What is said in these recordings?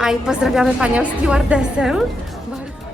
A i pozdrawiamy panią stewardessę.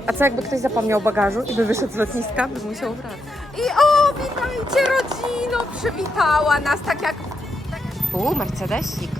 A co jakby ktoś zapomniał bagażu i by wyszedł z lotniska, by musiał wracać. I o, witajcie rodzino, przywitała nas tak jak... Tak. U, Mercedesik.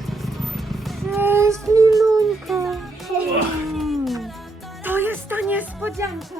Cześć, Lilunko. To jest ta niespodzianka.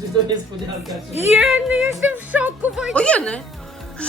Czy to niespodzianka? Czy... Jeny, jestem w szoku, Wojtek. O Jeny,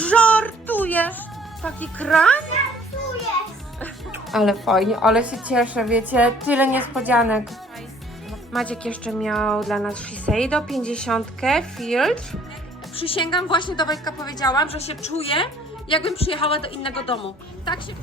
żartujesz? Taki kran? Ale fajnie, ale się cieszę, wiecie, tyle niespodzianek. Maciek jeszcze miał dla nas Shiseido 50 filtr. Przysięgam, właśnie do Wojtka powiedziałam, że się czuję, jakbym przyjechała do innego domu. Tak się...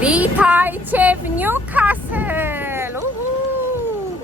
Witajcie w Newcastle! Uhu.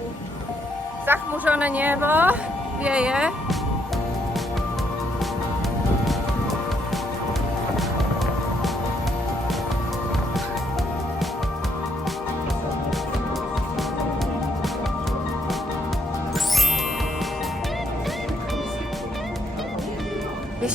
Zachmurzone niebo, wieje.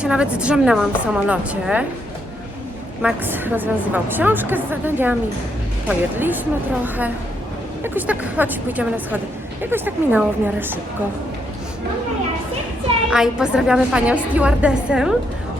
Się nawet drzemnęłam w samolocie. Max rozwiązywał książkę z zadaniami. Pojedliśmy trochę. Jakoś tak, chodź, pójdziemy na schody. Jakoś tak minęło w miarę szybko. A i pozdrawiamy panią stewardessę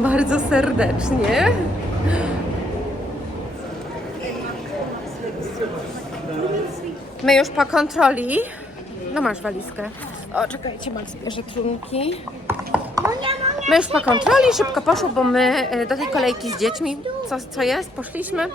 bardzo serdecznie. My już po kontroli. No masz walizkę. O, czekajcie, Max bierze trunki. My już po kontroli szybko poszło, bo my e, do tej kolejki z dziećmi, co, co jest, poszliśmy.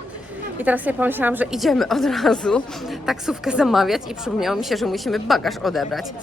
I teraz sobie pomyślałam, że idziemy od razu taksówkę zamawiać i przypomniało mi się, że musimy bagaż odebrać.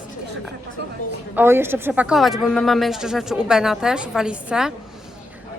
O, jeszcze przepakować, bo my mamy jeszcze rzeczy u Bena też w walizce.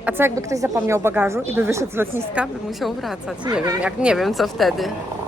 A co jakby ktoś zapomniał bagażu i by wyszedł z lotniska, by musiał wracać. Nie wiem, jak nie wiem co wtedy.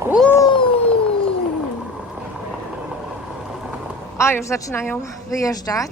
Uuu. A już zaczynają wyjeżdżać.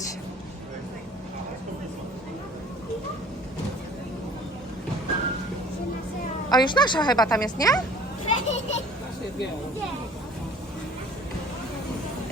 O, już nasza chyba tam jest, nie?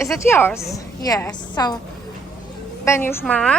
Is it yours? Yes. So, Ben już ma.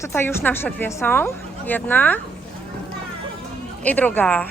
Tutaj już nasze dwie są. Jedna i druga.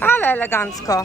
Ale elegancko.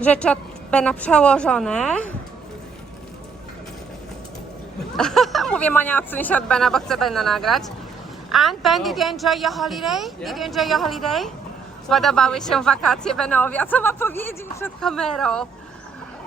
Rzeczy od Bena przełożone. Mówię Mania odsuń się od Bena, bo chcę Bena nagrać. And Ben, did you enjoy your holiday? Did you enjoy your holiday? Podobały się wakacje Benowi. A co ma powiedzieć przed kamerą?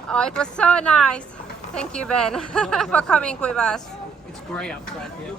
Oh, it was so nice. Thank you, Ben, for coming with us. It's grey outside here.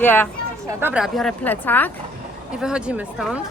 Yeah. Dobra, biorę plecak i wychodzimy stąd.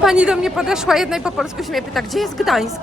Pani do mnie podeszła, jedna i po polsku się mnie pyta, gdzie jest Gdańsk?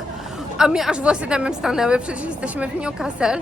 A mnie aż włosy dębem stanęły, przecież jesteśmy w Newcastle.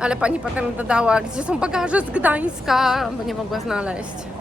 Ale pani potem dodała, gdzie są bagaże z Gdańska, bo nie mogła znaleźć.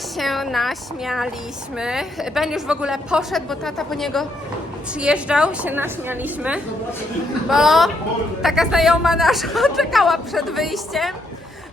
Się naśmialiśmy. Ben już w ogóle poszedł, bo tata po niego przyjeżdżał, się naśmialiśmy, bo taka znajoma nasza czekała przed wyjściem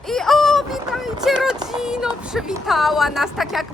i o, witajcie rodzino, przywitała nas, tak jak,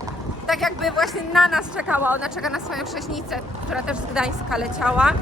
tak jakby właśnie na nas czekała. Ona czeka na swoją prześnicę, która też z Gdańska leciała,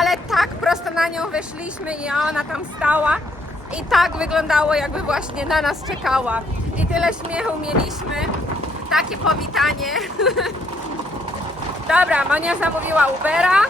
ale tak prosto na nią wyszliśmy i ona tam stała i tak wyglądało, jakby właśnie na nas czekała. I tyle śmiechu mieliśmy. Takie powitanie. Dobra, Monia zamówiła Ubera.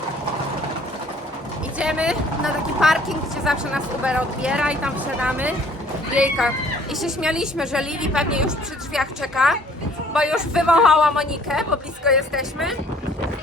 Idziemy na taki parking, gdzie zawsze nas Uber odbiera i tam wsiadamy. Jejka. I się śmialiśmy, że Lili pewnie już przy drzwiach czeka, bo już wywołała Monikę, bo blisko jesteśmy.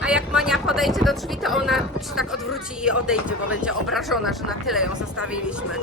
A jak Monia podejdzie do drzwi, to ona się tak odwróci i odejdzie, bo będzie obrażona, że na tyle ją zostawiliśmy.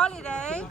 Holiday?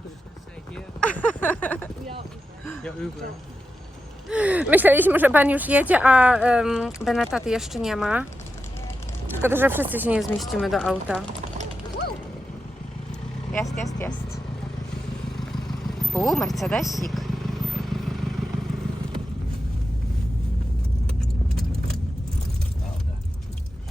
Myśleliśmy, że Ben już jedzie, a um, Benetaty jeszcze nie ma. Szkoda, że wszyscy się nie zmieścimy do auta. Jest, jest, jest. U, Mercedesik.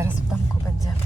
Zaraz w domku będziemy.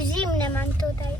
I zimne mam tutaj.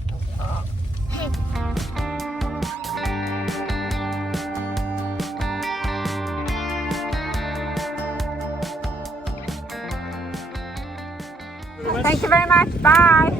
Thank you very much. Bye.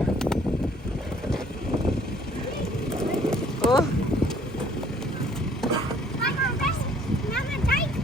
Uh,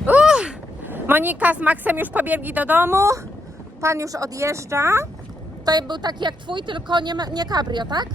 uh. Monika z Maxem już pobiegli do domu. Pan już odjeżdża. To był taki jak twój, tylko nie, nie cabrio, tak?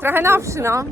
Trochę nowszy, no.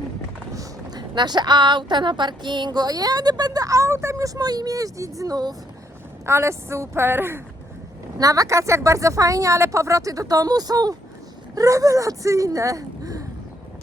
Nasze auta na parkingu. Ja nie będę autem już moim jeździć znów. Ale super. Na wakacjach bardzo fajnie, ale powroty do domu są rewelacyjne.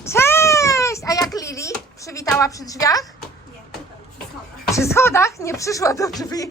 Cześć! A jak Lili? Przywitała przy drzwiach? Nie, przy schodach. Przy schodach? Nie przyszła do drzwi.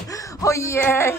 Ojej.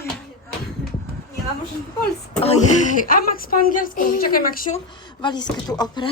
A może po polsku? Ojej. A Max po angielsku. Czekaj Maksiu, walizkę tu oprę.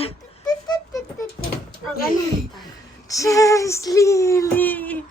Cześć Lili!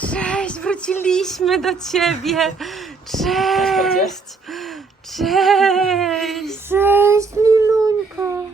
Cześć, wróciliśmy do ciebie! Cześć! Cześć! Cześć Liluńko!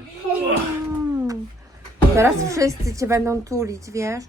Teraz wszyscy cię będą tulić, wiesz?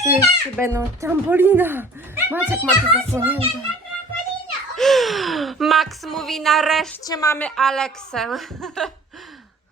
Wszyscy będą... Trampolina! Maciek ma to zasłonięte. Max mówi, nareszcie mamy Aleksę.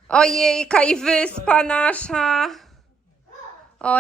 Ojejka i wyspa nasza. O.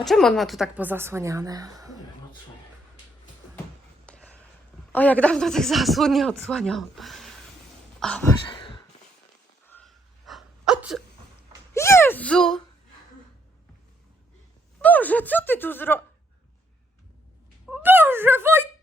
A czemu on ma tu tak pozasłaniane? O, jak dawno tych zasłon nie odsłaniał. O Boże. O co? Jezu! Boże, co ty tu zro... Boże, Woj...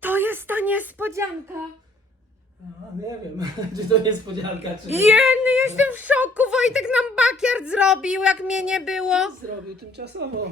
To jest ta niespodzianka. A, nie wiem, czy to niespodzianka, czy Jeny, jestem w szoku. Wojtek nam bakiard zrobił, jak mnie nie było. zrobił tymczasowo.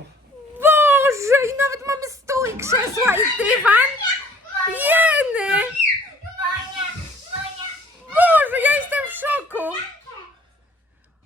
Boże, i nawet mamy stół i krzesła i dywan. Jeny! Boże, ja jestem w szoku.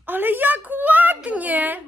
Ale jak ładnie!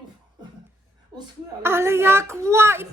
Ale... Jak ładnie!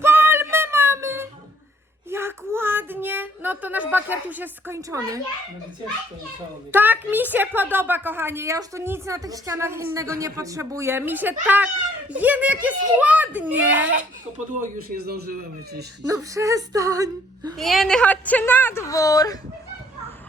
Jak ładnie! No to nasz bakiard już jest skończony. No gdzie skończony? Tak mi się podoba, kochanie. Ja już tu nic na tych ścianach innego nie potrzebuję. Mi się tak. Jeny, jak jest ładnie! Tylko podłogi już nie zdążyłem wyczyścić. No przestań. Jeny, chodźcie na dwór.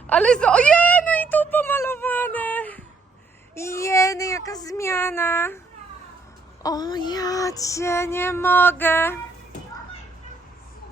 Ale z... o Jeny, i tu pomalowane. Jeny, jaka zmiana. O ja cię nie mogę.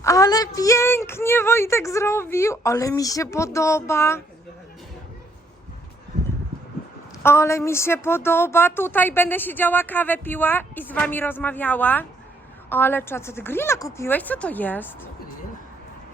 Ale pięknie Wojtek zrobił. Ale mi się podoba. Ale mi się podoba. Tutaj będę siedziała, kawę piła i z wami rozmawiała. Ale cza, co ty grilla kupiłeś? Co to jest?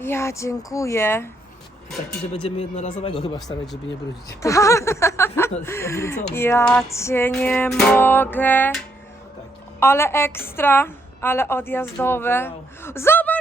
Ja dziękuję. Taki, że będziemy jednorazowego chyba wstawiać, żeby nie brudzić. Odwrócony. Ja cię nie mogę. Ale ekstra, ale odjazdowe.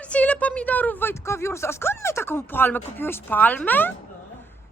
Zobaczcie, ile pomidorów Wojtkowi urosło. A skąd my taką palmę? Kupiłeś palmę?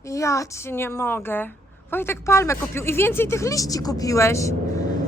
Ja cię nie mogę. Wojtek palmę kupił i więcej tych liści kupiłeś.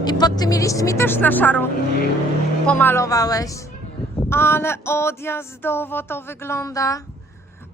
I pod tymi liśćmi też na szaro pomalowałeś. Ale odjazdowo to wygląda.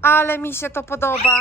Ale mi się to podoba.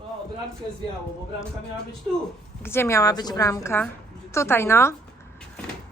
O, bramkę zwiało, bo bramka miała być tu. Gdzie miała być bramka? Tutaj, no.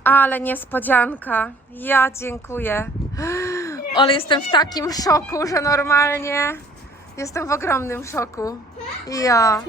Ale niespodzianka. Ja dziękuję. Ale jestem w takim szoku, że normalnie jestem w ogromnym szoku. Ja.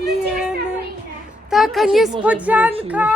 Taka niespodzianka.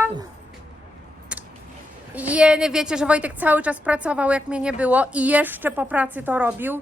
Jeny, wiecie, że Wojtek cały czas pracował, jak mnie nie było i jeszcze po pracy to robił.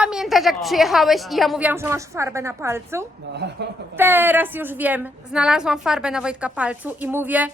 Pamiętasz, jak przyjechałeś i ja mówiłam, że masz farbę na palcu? Teraz już wiem. Znalazłam farbę na Wojtka palcu i mówię,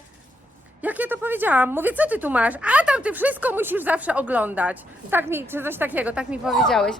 jak ja to powiedziałam? Mówię, co ty tu masz? A tam ty wszystko musisz zawsze oglądać. Tak mi, czy coś takiego, tak mi powiedziałeś.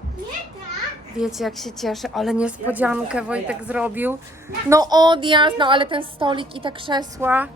Wiecie, jak się cieszę, ale niespodziankę Wojtek zrobił. No odjazd, no ale ten stolik i te krzesła.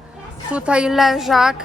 Tutaj leżak.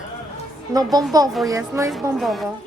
No bombowo jest, no jest bombowo.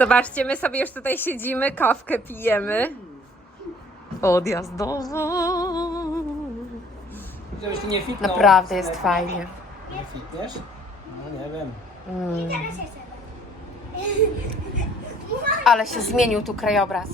Zobaczcie, my sobie już tutaj siedzimy, kawkę pijemy. Odjazdowo. Żebyś ty nie fitnął. Naprawdę jest fajnie. Nie fitniesz? No nie wiem. Ale się zmienił tu krajobraz.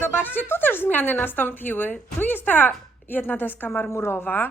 Zobaczcie, tu też zmiany nastąpiły. Tu jest ta jedna deska marmurowa.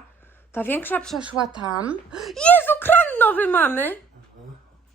Ta większa przeszła tam. Jezu, kran nowy mamy.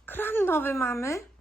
Kran nowy mamy.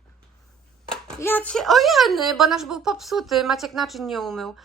Ja cię... O jeny, bo nasz był popsuty. Maciek naczyń nie umył.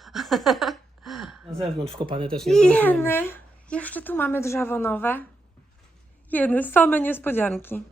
Na zewnątrz wkopane też nie zdążyłem. Jeny. Jeszcze tu mamy drzewo nowe. Jeny, same niespodzianki.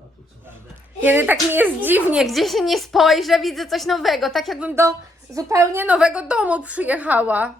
Jeny, tak mi jest dziwnie, gdzie się nie spojrzę, widzę coś nowego, tak jakbym do zupełnie nowego domu przyjechała.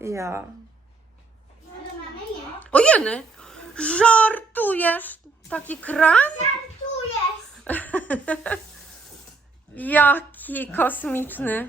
Ja. O Jeny, żartujesz? Taki kran? Tu jest. Jaki kosmiczny.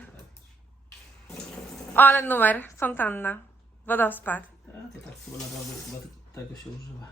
Ale numer, fontanna, wodospad. A to tak chyba naprawdę chyba tego się używa.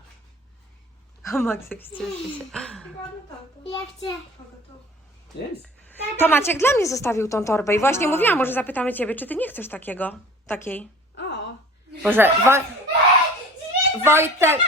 O Maksek cieszy się. Ja chcę. Jest? To Maciek dla mnie zostawił tą torbę i właśnie mówiłam, może zapytamy Ciebie, czy Ty nie chcesz takiego, takiej? O, Boże, Wo- Wojtek,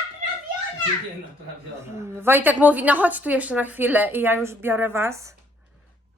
Nie naprawiona. Wojtek mówi, no chodź tu jeszcze na chwilę i ja już biorę Was.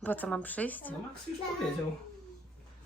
Bo co, mam przyjść? No Max już powiedział.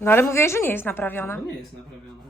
No ale mówiłeś, że nie jest No naprawiona. nie jest naprawiona.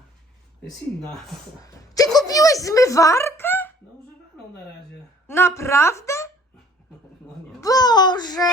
Jest inna. Ty kupiłeś zmywarkę? No używaną na razie. Naprawdę? No nie. Boże!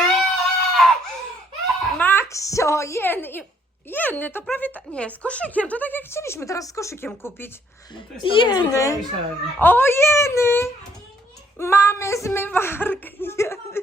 Maksio, Jenny, i- Jenny, to prawie tak, nie, z koszykiem, to tak jak chcieliśmy teraz z koszykiem kupić. No to jest Jeny. najzwyklejsza. O Jeny! Mamy zmywarkę, Jeny.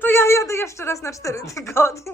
To ja jadę jeszcze raz na 4 tygodnie.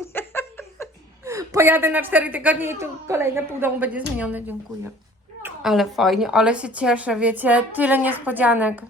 Pojadę na 4 tygodnie i tu kolejne pół domu będzie zmienione, dziękuję. Ale fajnie, ale się cieszę, wiecie, tyle niespodzianek.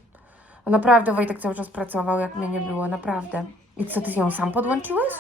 A naprawdę Wojtek cały czas pracował, jak mnie nie było, naprawdę. I co, ty ją sam podłączyłeś?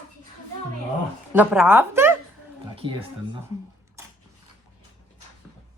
No, Naprawdę? taki jestem, no.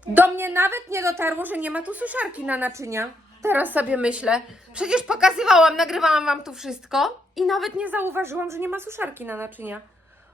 Do mnie nawet nie dotarło, że nie ma tu suszarki na naczynia. Teraz sobie myślę. Przecież pokazywałam, nagrywałam wam tu wszystko i nawet nie zauważyłam, że nie ma suszarki na naczynia.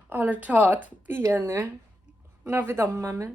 Ale czad, jeny. Nowy dom mamy.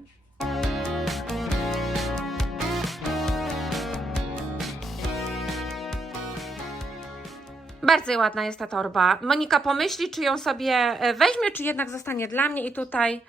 Bardzo ładna jest ta torba. Monika pomyśli, czy ją sobie e, weźmie, czy jednak zostanie dla mnie. I tutaj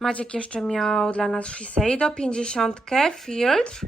Maciek jeszcze miał dla nas Shiseido 50 filtr.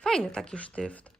Fajny taki sztyft.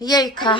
Jejka.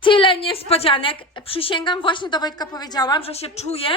Tyle niespodzianek. Przysięgam, właśnie do Wojtka powiedziałam, że się czuję,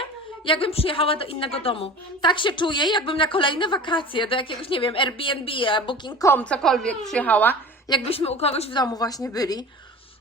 jakbym przyjechała do innego domu. Tak się czuję, jakbym na kolejne wakacje, do jakiegoś, nie wiem, Airbnb, Booking.com, cokolwiek przyjechała, jakbyśmy u kogoś w domu właśnie byli.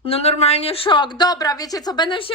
No normalnie szok. Dobra, wiecie co, będę się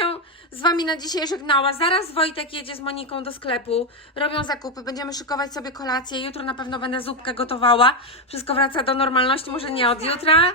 z wami na dzisiaj żegnała. Zaraz Wojtek jedzie z Moniką do sklepu, robią zakupy, będziemy szykować sobie kolację. Jutro na pewno będę zupkę gotowała. Wszystko wraca do normalności, może nie od jutra.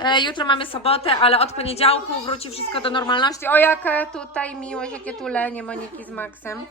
E, jutro mamy sobotę, ale od poniedziałku wróci wszystko do normalności. O, jaka tutaj miłość, jakie tulenie Moniki z Maxem.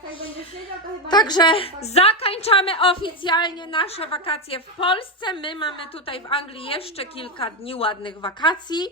Także zakończamy oficjalnie nasze wakacje w Polsce. My mamy tutaj w Anglii jeszcze kilka dni ładnych wakacji.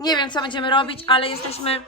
Nie wiem, co będziemy robić, ale jesteśmy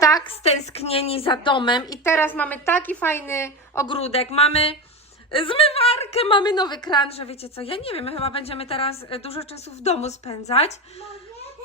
tak stęsknieni za domem i teraz mamy taki fajny ogródek, mamy zmywarkę, mamy nowy kran, że wiecie co, ja nie wiem, my chyba będziemy teraz dużo czasu w domu spędzać.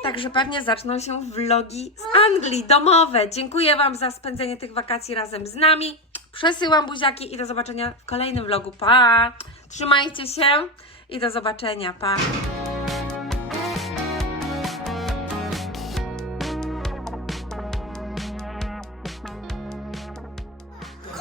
Także pewnie zaczną się vlogi z Anglii, domowe. Dziękuję Wam za spędzenie tych wakacji razem z nami. Przesyłam buziaki i do zobaczenia w kolejnym vlogu. Pa! Trzymajcie się i do zobaczenia. Pa!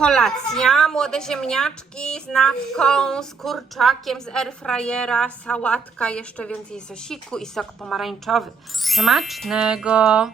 Kolacja, młode ziemniaczki z nawką, z kurczakiem, z airfryera, sałatka, jeszcze więcej sosiku i sok pomarańczowy. Smacznego!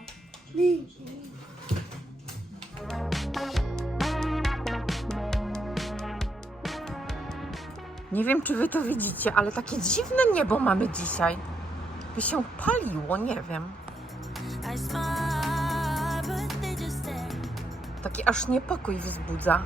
Nie wiem, czy wy to widzicie, ale takie dziwne niebo mamy dzisiaj. By się paliło, nie wiem. Taki aż niepokój wzbudza.